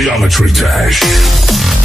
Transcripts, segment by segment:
Geometry Dash.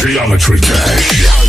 Geometry Dash.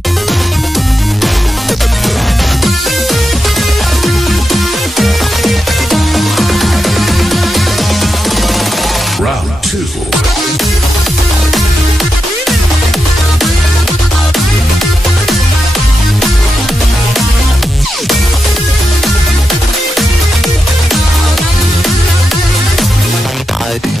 Three,